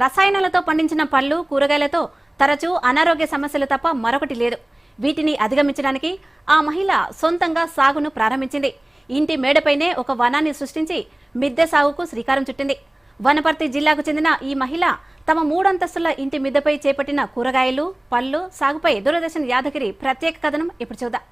రసాయనాలతో పండించిన పళ్ళు కూరగాయలతో తరచూ అనారోగ్య సమస్యలు తప్ప మరొకటి లేదు. వీటిని అధిగమించడానికి ఆ మహిళ సొంతంగా సాగును ప్రారంభించింది. ఇంటి మేడపైనే ఒక వనాన్ని సృష్టించి మిద్దె సాగుకు శ్రీకారం చుట్టింది. వనపర్తి జిల్లాకు చెందిన ఈ మహిళ తమ మూడంతస్తుల ఇంటి మిద్దెపై చేపట్టిన కూరగాయలు పళ్ళు సాగుపై దూరదర్శన్ యాదగిరి ప్రత్యేక కథనం ఇప్పుడు చూద్దాం.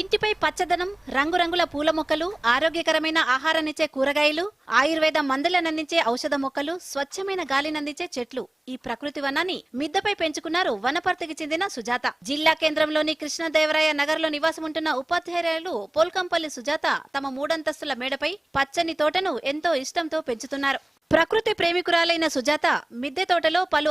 ఇంటిపై పచ్చదనం రంగురంగుల పూల మొక్కలు ఆరోగ్యకరమైన ఆహారాన్నిచ్చే కూరగాయలు ఆయుర్వేద మందులనందించే ఔషధ మొక్కలు స్వచ్ఛమైన గాలినందించే చెట్లు. ఈ ప్రకృతి వనాన్ని మిద్దపై పెంచుకున్నారు వనపర్తికి చెందిన సుజాత. జిల్లా కేంద్రంలోని కృష్ణదేవరాయ నగర్లో నివాసం ఉంటున్న ఉపాధ్యాయులు పోల్కంపల్లి సుజాత తమ మూడంతస్తుల మేడపై పచ్చని తోటను ఎంతో ఇష్టంతో పెంచుతున్నారు. ప్రకృతి ప్రేమికురాలైన సుజాత మిద్దె తోటలో పలు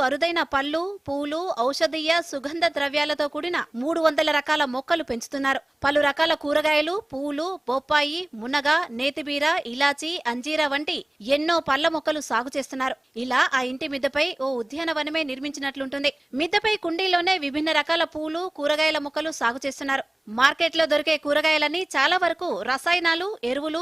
అరుదైన పళ్ళు పూలు ఔషధీయ సుగంధ ద్రవ్యాలతో కూడిన మూడు వందల రకాల మొక్కలు పెంచుతున్నారు. పలు రకాల కూరగాయలు పూలు బొప్పాయి మునగ నేతిబీర ఇలాచి అంజీరా వంటి ఎన్నో పళ్ళ మొక్కలు సాగు చేస్తున్నారు. ఇలా ఆ ఇంటి మిద్దెపై ఓ ఉద్యానవనమే నిర్మించినట్లుంటుంది. మిద్దెపై కుండీలోనే విభిన్న రకాల పూలు కూరగాయల మొక్కలు సాగు చేస్తున్నారు. మార్కెట్లో దొరికే కూరగాయలని చాలా వరకు రసాయనాలు ఎరువులు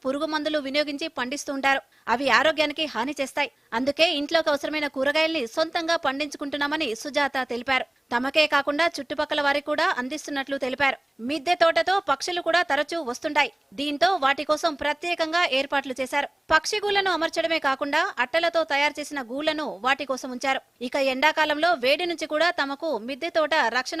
పురుగు మందులు వినియోగించి పండిస్తుంటారు. అవి ఆరోగ్యానికి హాని చేస్తాయి. అందుకే ఇంట్లోకి అవసరమైన కూరగాయల్ని సొంతంగా పండించుకుంటున్నామని సుజాత తెలిపారు. తమకే కాకుండా చుట్టుపక్కల వారికి కూడా అందిస్తున్నట్లు తెలిపారు. మిద్దె తోటతో పక్షులు కూడా తరచూ వస్తుంటాయి. దీంతో వాటి కోసం ప్రత్యేకంగా ఏర్పాట్లు చేశారు. పక్షి గూళ్ళను అమర్చడమే కాకుండా అట్టలతో తయారు చేసిన గూళ్ళను వాటి కోసం ఉంచారు. ఇక ఎండాకాలంలో వేడి నుంచి కూడా తమకు మిద్దె తోట రక్షణ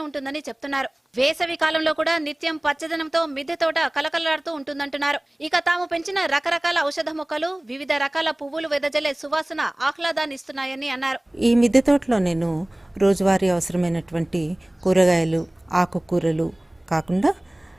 ఉంటుందని చెప్తున్నారు. వేసవి కాలంలో కూడా నిత్యం పచ్చదనంతో మిద్దె తోట కలకలాడుతూ ఉంటుందంటున్నారు. ఇక తాము పెంచిన రకరకాల ఔషధ మొక్కలు వివిధ రకాల పువ్వులు వెదజల్లే సువాసన ఆహ్లాదాన్ని ఇస్తున్నాయని అన్నారు. ఈ మిద్దె తోటలో నేను రోజువారీ అవసరమైనటువంటి కూరగాయలు ఆకుకూరలు కాకుండా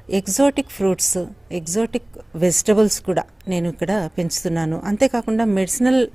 ఎగ్జాటిక్ ఫ్రూట్స్ ఎగ్జాటిక్ వెజిటబుల్స్ కూడా నేను ఇక్కడ పెంచుతున్నాను. అంతేకాకుండా మెడిసినల్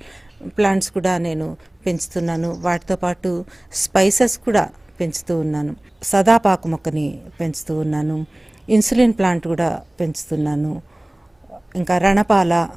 ప్లాంట్స్ కూడా నేను పెంచుతున్నాను. వాటితో పాటు స్పైసెస్ కూడా పెంచుతూ ఉన్నాను. సదాపాకు మొక్కని పెంచుతూ ఉన్నాను. ఇన్సులిన్ ప్లాంట్ కూడా పెంచుతున్నాను. ఇంకా రణపాల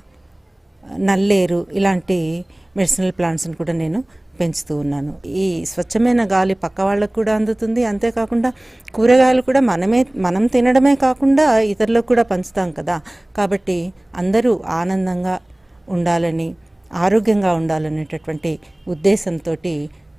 నల్లేరు ఇలాంటి మెడిసినల్ ప్లాంట్స్ని కూడా నేను పెంచుతూ ఉన్నాను. ఈ స్వచ్ఛమైన గాలి పక్క వాళ్ళకు కూడా అందుతుంది. అంతేకాకుండా కూరగాయలు కూడా మనమే మనం తినడమే కాకుండా ఇతరులకు కూడా పంచుతాం కదా. కాబట్టి అందరూ ఆనందంగా ఉండాలని ఆరోగ్యంగా ఉండాలనేటటువంటి ఉద్దేశంతో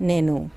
నేను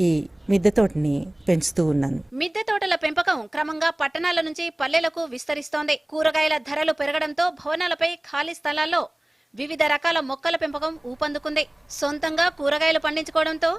ఈ మిద్దె తోటని పెంచుతూ ఉన్నాను. మిద్దె తోటల పెంపకం క్రమంగా పట్టణాల నుంచి పల్లెలకు విస్తరిస్తోంది. కూరగాయల ధరలు పెరగడంతో భవనాలపై ఖాళీ స్థలాల్లో వివిధ రకాల మొక్కల పెంపకం ఊపందుకుంది. సొంతంగా కూరగాయలు పండించుకోవడంతో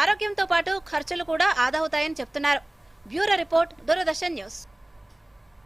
ఆరోగ్యంతో పాటు ఖర్చులు కూడా ఆదా అవుతాయని చెప్తున్నారు. Bureau report Doordarshan news.